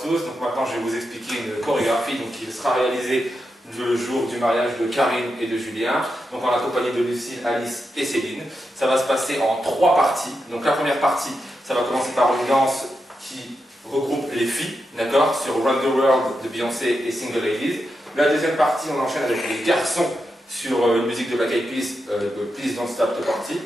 tous. Donc maintenant je vais vous expliquer une chorégraphie qui sera réalisée le jour du mariage de Karine et de Julien, donc en la compagnie de Lucille, Alice et Céline. Ça va se passer en trois parties. Donc la première partie, ça va commencer par une danse qui regroupe les filles, d'accord, sur Run the World de Beyoncé et Single Ladies. La deuxième partie, on enchaîne avec les garçons sur euh, une musique de Black Eyed Peas, euh, Please Don't Stop the Party.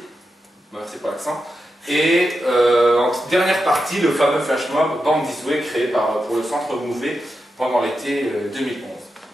Merci pour l'accent. Et euh, en dernière partie, le fameux flash mob Band This Way créé par, pour le centre Mouvet pendant l'été 2011.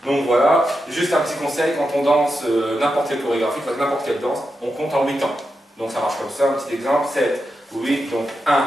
Donc voilà, juste un petit conseil, quand on danse n'importe quelle chorégraphie, n'importe quelle danse, on compte en 8 ans. Donc ça marche comme ça, un petit exemple, 7, 8, donc 1,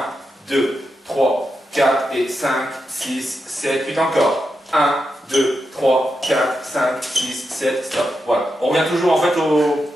2, 3, 4 et 5, 6, 7, 8 encore. 1, 2, 3, 4, 5, 6, 7, stop. Voilà. On revient toujours en fait au,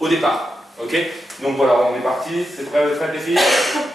au départ. Ok? Donc voilà, on est parti. C'est prêt, prêt les filles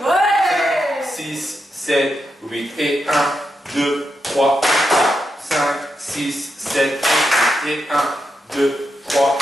Ouais 6, 7, 8 et 1, 2, 3, 4, 5, 6, 7, 8 et 1, 2, 3,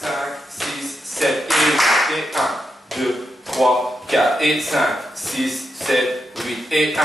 5, 6, 7 et 8 et 1, 2, 3, 4 et 5, 6, 7, 8 et 1,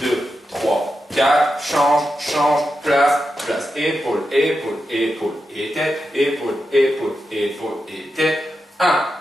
2, 3, 4, change, change, place, place, épaule, épaule, épaule, et tête, épaule, épaule, épaule, et tête. 1,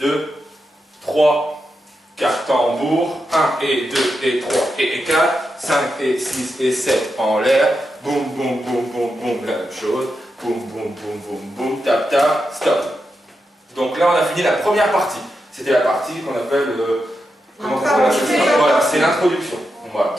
2, 3, 4 tambours, 1 et 2 et 3 et 4, 5 et 6 et 7 en l'air, boum, boum, boum, boum, boum, la même chose, boum, boum, boum, boum, boum, tap, tap, stop. Donc là, on a fini la première partie. C'était la partie qu'on appelle... Euh, comment on appelle Voilà, c'est l'introduction. Voilà.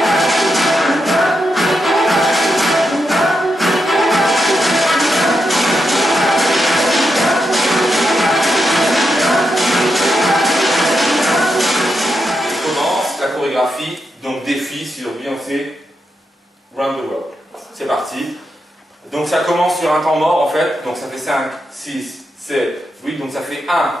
Donc ça commence sur un temps mort en fait, donc ça fait 5, 6, 7, 8, donc ça fait 1,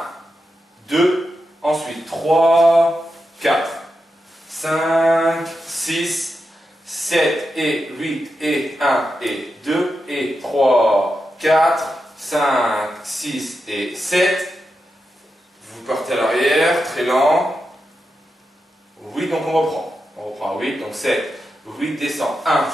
2, ensuite 3, 4, 5, 6, 7 et 8 et 1 et 2 et 3, 4, 5, 6 et 7. Vous partez à l'arrière, très lent. Oui, donc on reprend. On reprend 8, donc 7. 8 descend. 1,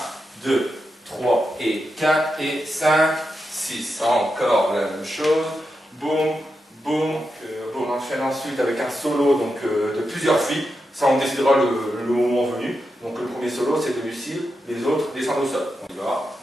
2, 3 et 4 et 5, 6. Encore la même chose. Boum, boum. Euh, on enchaîne ensuite avec un solo donc, euh, de plusieurs filles. Ça, on décidera le, moment venu. Donc le premier solo, c'est de Lucille. Les autres descendent au sol. On y va.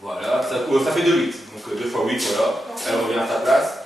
Voilà, ça, oh, ça fait 2 8. Donc 2 fois 8, voilà. Elle revient à sa place.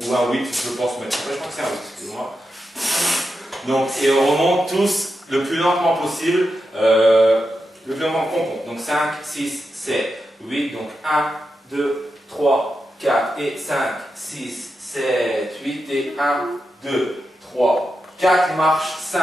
Ou un 8, je pense mettre. je crois que c'est un 8, excusez-moi. Donc, et on remonte tous le plus lentement possible, euh, le qu'on compte. Donc 5, 6, 7, 8, donc 1, 2, 3, 4 et 5, 6, 7, 8 et 1, 2, 3, 4 marches, 5,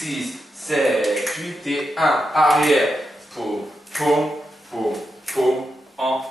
6, 7, 8 et 1, arrière, pour, pour, pour, pour, en,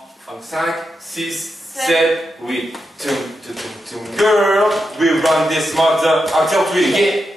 5, 6, 7, 8, tum, tum, tum, girl, we run this mother until 3, yeah.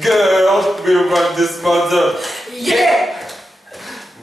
Girl, we run this mother. Yeah!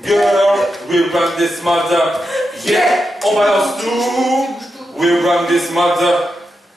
Girl, we run this mother. Yeah! On balance tout. We run this mother.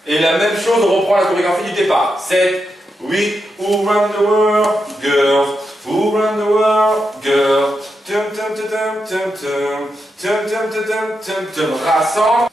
Et la même chose, on reprend la chorégraphie du départ. 7, 8, who run the world? Girls, who run the world? Girls. Tum tum tum tum tum tum tum tum tum tum tum rassemble.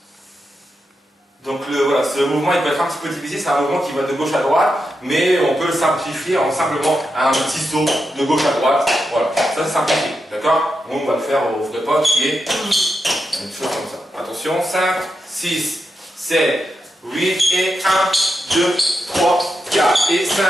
Donc le, voilà, ce mouvement il peut être un petit peu divisé, c'est un mouvement qui va de gauche à droite, mais on peut le simplifier en simplement un petit saut de gauche à droite. Voilà, ça c'est simplifié, d'accord On va le faire au vrai pote qui est une chose comme ça. Attention, 5, 6, 7, 8 et 1, 2, 3, 4 et 5,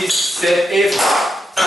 6, 7 et 1,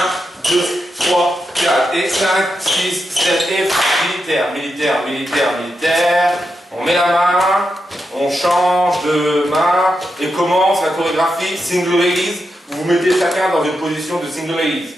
2, 3, 4 et 5, 6, 7 et militaire, militaire, militaire, militaire. On met la main, on change de main et commence la chorégraphie single ladies. Vous vous mettez chacun dans une position de single ladies.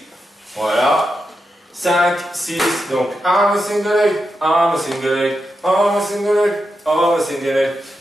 Voilà. 5, 6, donc I'm a single leg, I'm a single leg, I'm a single leg, I'm a single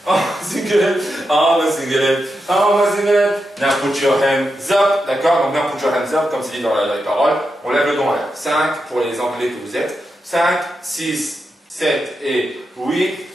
I'm a single I'm a single I'm a single Now put your hands up. D'accord? Donc now put your hands up, comme c'est dit dans, la, dans les paroles. On lève le don en l'air. 5 pour les anglais que vous êtes. 5, 6, 7 et 8.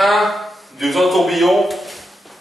1, 2 autres tourbillons.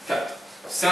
4, 5,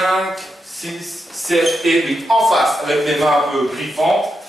6, 7 et 8. En face, avec les mains un peu griffantes.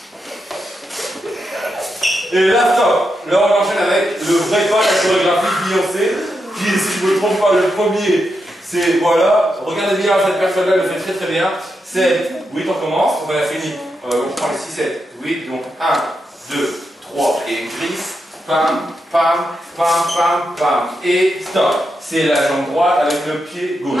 Et là, stop. Là, on enchaîne avec le vrai pas de la chorégraphie Beyoncé, qui, si je ne me trompe pas, le premier, c'est, voilà, regardez bien, cette personne-là le fait très très bien. 7, 8, on commence, on a fini. Euh, on prend les 6, 7, 8, donc 1, 2, 3, et glisse. Pam, pam, pam, pam, pam. Et stop. C'est la jambe droite avec le pied gauche.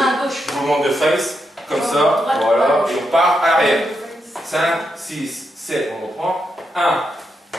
Mouvement de face, comme ça, voilà, et on part à l'arrière. 5, 6, 7, on reprend. 1,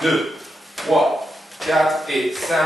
2, 3, 4 et 5,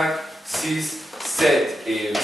6, 7 et 8.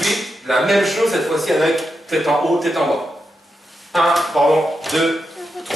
La même chose cette fois-ci avec tête en haut, tête en bas. 1, pardon, 2,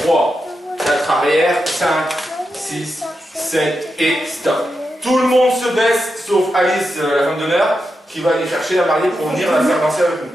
3, 4 arrière, 5, 6, 7 et stop. Tout le monde se baisse sauf Alice, euh, la femme d'honneur, qui va aller chercher la mariée pour venir la faire danser avec nous.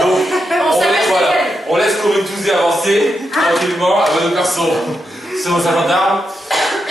Donc, On laisse, voilà, on laisse Corinne Touzé avancer tranquillement, elle va nous faire son, son sa gendarme.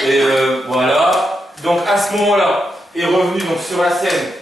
Et euh, voilà. Donc à ce moment-là, est revenu donc sur la scène,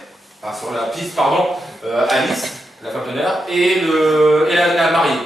enfin sur la piste, pardon, euh, Alice, la femme d'honneur, et, le, et la, la mariée.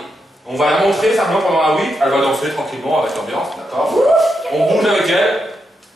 On va la montrer simplement pendant un 8, elle va danser tranquillement avec l'ambiance, d'accord On bouge avec elle,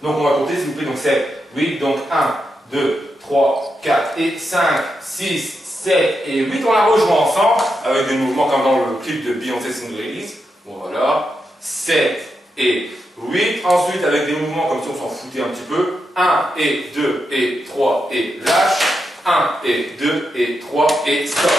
donc on va compter s'il vous plaît, donc c'est 8, donc 1, 2, 3, 4 et 5, 6, 7 et 8, on la rejoint ensemble avec des mouvements comme dans le clip de Beyoncé Single Ladies. Voilà, 7 et 8, ensuite avec des mouvements comme si on s'en foutait un petit peu, 1 et 2 et 3 et lâche, 1 et 2 et 3 et stop.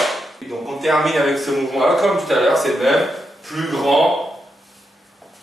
Donc on termine avec ce mouvement-là, comme tout à l'heure, c'est le même, plus grand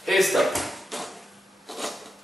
et stop.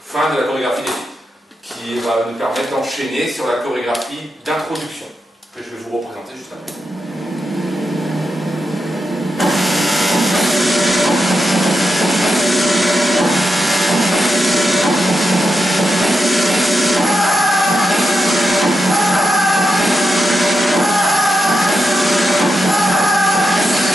Fin de la chorégraphie des qui va nous permettre d'enchaîner sur la chorégraphie d'introduction, que je vais vous représenter juste après.